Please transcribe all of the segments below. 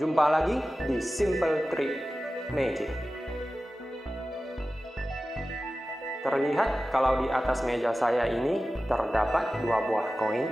Jumpa lagi di Simple Trick Magic. Terlihat kalau di atas meja saya ini terdapat dua buah koin.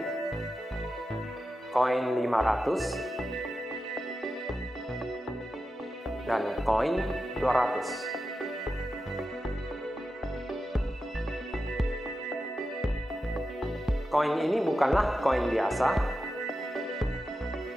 Koin 500 dan koin 200. Koin ini bukanlah koin biasa.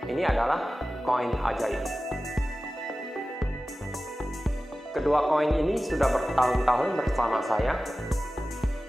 Ini adalah koin ajaib. Kedua koin ini sudah bertahun-tahun bersama saya.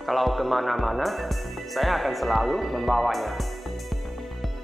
Kalau ke mana-mana, saya akan selalu membawanya.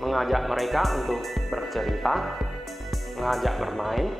Mengajak mereka untuk bercerita, mengajak bermain,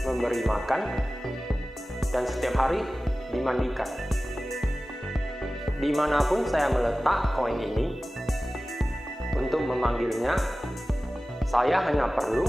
memberi makan, dan setiap hari dimandikan di mana pun saya meletak koin ini untuk memanggilnya saya hanya perlu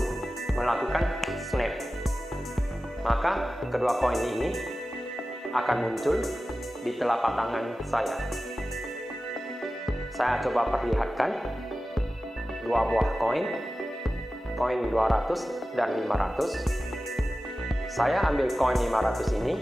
melakukan snap. Maka kedua koin ini akan muncul di telapak tangan saya. Saya coba perlihatkan dua buah koin koin 200 dan 500 saya ambil koin 500 ini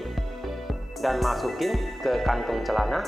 dan masukin ke kantung celana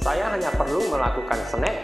saya hanya perlu melakukan snap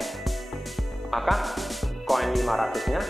maka koin 500 nya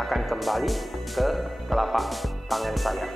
akan kembali ke telapak tangan saya.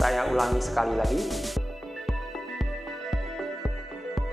Saya ulangi sekali lagi.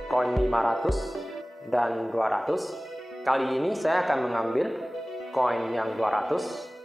Koin 500 dan 200 kali ini saya akan mengambil koin yang 200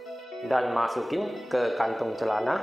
dan masukin ke kantung celana.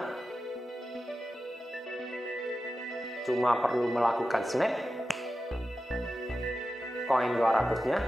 Cuma perlu melakukan snap. Koin 200 nya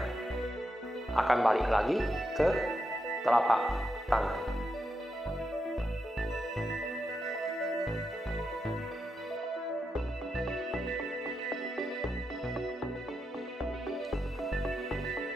akan balik lagi ke telapak tangan.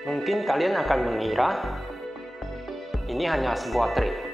Mungkin kalian akan mengira ini hanya sebuah trik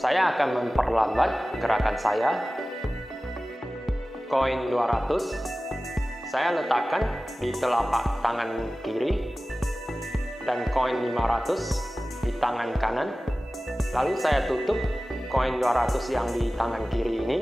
saya akan memperlambat gerakan saya. Koin 200 saya letakkan di telapak tangan kiri dan koin 500 di tangan kanan. Lalu saya tutup koin 200 yang di tangan kiri ini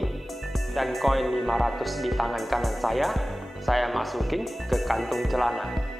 dan koin 500 di tangan kanan saya saya masukin ke kantung celana.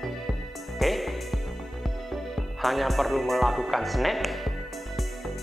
Hanya perlu melakukan snap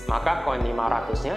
maka koin 500 nya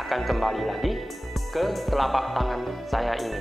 akan kembali lagi ke telapak tangan saya ini.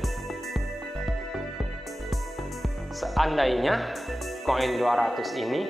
Seandainya koin 200 ini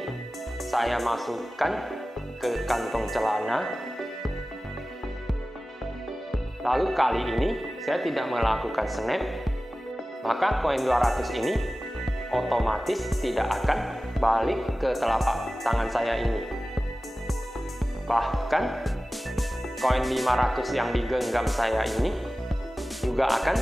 saya masukkan ke kantong celana lalu kali ini saya tidak melakukan snap maka koin 200 ini otomatis tidak akan balik ke telapak tangan saya ini Bahkan koin 500 yang digenggam saya ini juga akan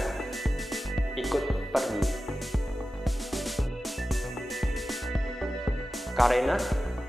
ikut pergi. Karena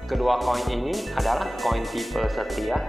kedua koin ini adalah koin tipe setia.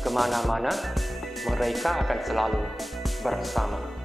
Ke mana-mana mereka akan selalu bersama.